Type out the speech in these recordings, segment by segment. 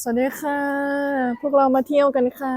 สวัสดีค่ะ พวกเรามาเที่ยวกันค่ะ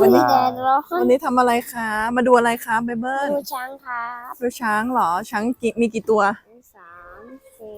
วัวันนนี้นี้แดดร้อนวันนี้ทำอะไรคะ มาดูอะไรคะเบเบิลดูช้างครับดูช้างเหรอ ช้างกี่มีกี่ตัว สามสี่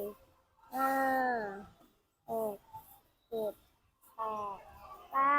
ห้าหกเจ็ดแปดเก้า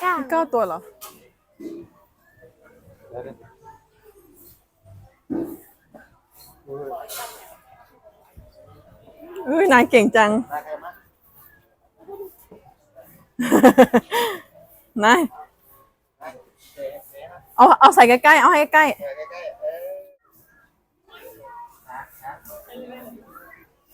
เก้าเก้าตัวเหรอเฮ้ยนายเก่งจัง นายเอาเอาใส่ใกล้ๆ เอาให้ใกล้ๆ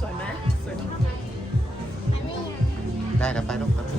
สวยไหมสวยได้เดี๋ยวไปลูกครับ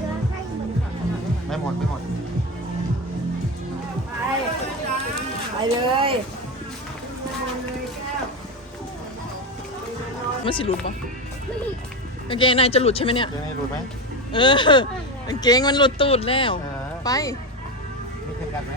มันสิหลุดปะกางเกงนายจะหลุดใช่ไหมเนี่ยเจะให้รู้ไหมเออกางเกงมันหลุดตูดแล้ว เออไป มีเข็มกัดไหม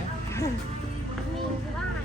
มีบ้าน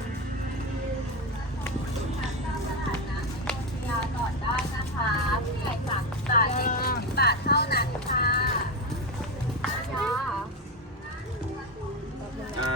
อ่า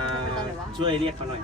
ช่วยเรียกเขาหน่อย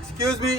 Excuse me.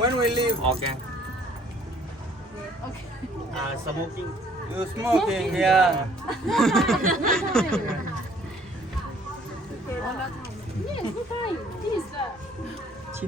When we leave, ออกแก งอ่าสโมกิ้ง you smoking here.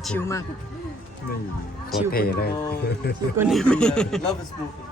ชิวๆมากโคตรเทเลยกว่านี้มี Love smoking.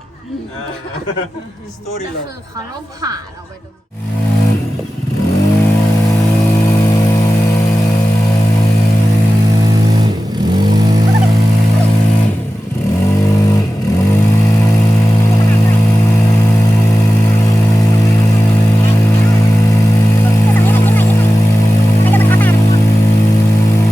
Story love. เขาต้องผ่าเราไปตรง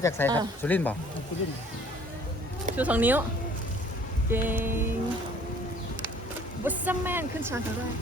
มาจากไสครับอ่าสุรินทร์บอกชูสองนิ้ว เก่งบัสซัมแมนขึ้นช้างครั้งแรก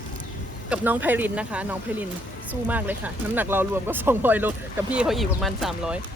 กับน้องไพรินนะคะ น้องไพรินสู้มากเลยค่ะ น้ำหนักเรารวมก็200โลกับพี่เขาอีกประมาณ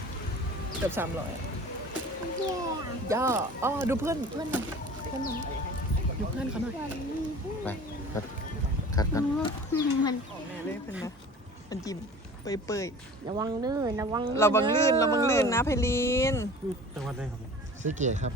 300เกือบ300เย่ย่าอ๋อดูเพื่อนเพื่อนหน่อยเพื่อนหน่อยดูเพื่อนเขาหน่อยไปคัดคัดกันมันแม่เลยเป็นนะเป็นจิม เปื่อยเปื่อยระวังลื่นระวังๆระวังลื่นระวังลื่นนะไพรินจังหวัดใดครับสีเกียครับ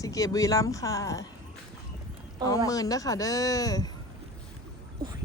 สิเกตบุรีรัมย์ค่ะเอาหมื่นเด้อค่ะเด้อ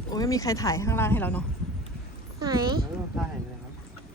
โอ้ยไม่มีใครถ่ายข้างล่างให้เราเนาะไหนแล้วท่าแห่งอะไรครับ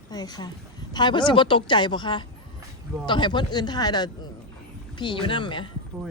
ใช่ค่ะถ่ายเพื่อสิบ่ตกใจบ่ค่ะต้องให้เพ่นอื่นถ่ายแต่พี่อยู่นั่นไหมโอ้ย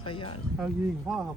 ขอย้อนเอายิงพ่อครับ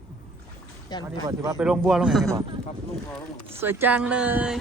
ย้อนอันนี้บอกที่ว่าไปลงบัวลงอย่างนี้บอกครับลูกพ่อลูกสวยจังเลย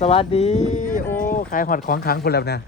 สวัสดี โอ้ขายหอดของขังพุ่นแล้วนะ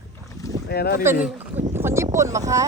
แน่นอนเป็นคนญี่ปุ่นปะคะ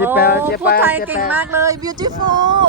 ญี่ปุ่นโอ้ญี่พูปุ่ดนไทยเก่งมากเลย beautiful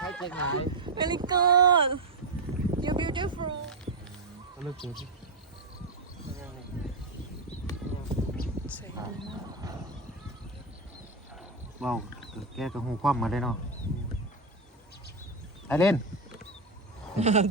ไทยเก่งหาย very good you beautiful เลิกเกิดสวยดีมากว้าวแกกระหูคว่ำมาได้เนาะ ไอเล่น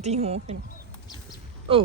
ตีหูขึ้นโอ้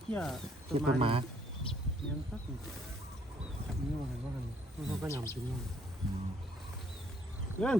เที่ยคิดเป็นหมาเลี้ยงสักนี่นี่ว่าไงว่ากันเขาก็ยำกินนี่เล่น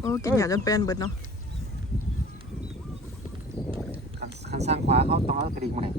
โอ้กินหยาจนเป็นเบิดเนาะคันคันสร้างขวาเขาต้องเอากระดิ่งมาเนี่ย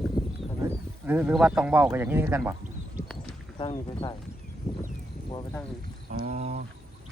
หรือหรือว่าต้องเบากันอย่างนี้กันบ่ตั้งนี่ไปใส่ หัวไปตั้งนี่อ๋อ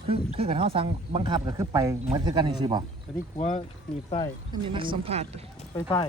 คือคือกันเขาสั่งบังคับก็คือไปเหมือนคือกันนี่สิบ่ไปที่หัวหนีบใต้อันนี้นักสัมผัสไปใต้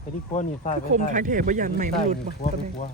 ไปที่หัวหนีบใต้ไปคมคางเทบยันใหม่มันหลุดหับ่วตอนไปนี้หัว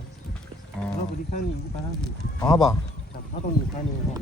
อ๋อเราไปที่ข้างนี้ไปข้างนี้อ๋อบ่ครับเราต้องหนีบข้างนี้ครับ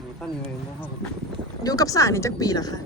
หนีบข้างนี้ไว้แล้วเข้าไปอยู่กับสานี่จักปีละค่ะ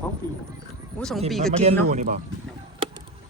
สองปีโอ้สองปีที่ก็มาเก่เรียงนเนาะรู้นี่บ่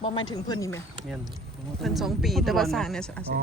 บ่หมายถึงเพื่อนนี่ไหมเมียน เพื่อนสองปีแต่ว่าสาเนี่ยอาจอ๋จะอ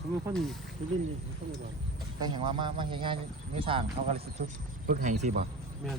ผมเป็นคนที่เล่นนี่ผมคนนี้ก่อนแต่เห็นว่ามามาเฮ็ดงานนี่สร้างเขาก็เลยฝึกฝึกให้สิบ่เมียน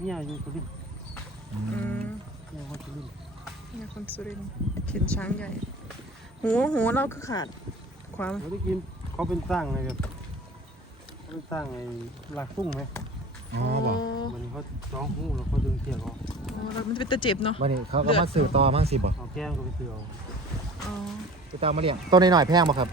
เนี่ยอยู่สุรินทร์อืมเนี่ยคนสุรินทร์เนี่ยคนสุรินทร์เขียนช้างใหญ่หูหูเราคือขาดความเขาได้กินเขาเป็นสร้างไงแบบเขาเป็นสร้างไอ้หลักตุ้งไหมอ๋อบ่มันเขาจ้องหูแล้วเขาดึงเทียกออกโอ้แล้วมันเป็นตะเจ็บเนาะวันนี้เขาก็มาสื่อต่อมั่งสิบ่เอาแก้มก็ไปเสือเอาอ๋อ ไปตามมาเลี้ยงตัวน้อยๆแพงบ่ครับ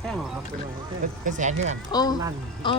แป้งเหรอครับเป็นอะไรแป้งเป็นเป็นแสนเท่ากันโอ้ลั่นโอ้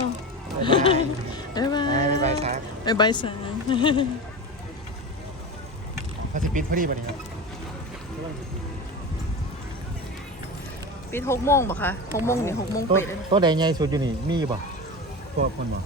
บ๊ายบายบ๊ายบายบ๊ายบายครับบ๊ายบายสางเขาสิปิดพอดีบ่นี่ครับปิดหกโมงป่ะคะหกโมงนี่หกโมงตัวเปิดเลยนะตัวใดใหญ่สุดอยู่นี่มีบ่ตัวคนบ่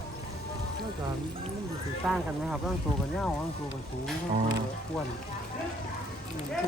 น่าจะมันอยู่สีต่างกันไหมครับต้องตัวกันเงาต้องตัวกันสูงต้องตัวอ้วน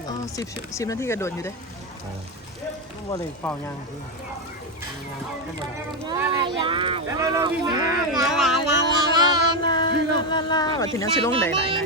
อ๋อสิบสิบนาทีกระโดดอยู่เด้เออต้องว่าเลยเป่ายางคือยางก็มาลาลาลาลาลาลาลาลาลาลาลา ว่าทีนี้สิลงใดไหน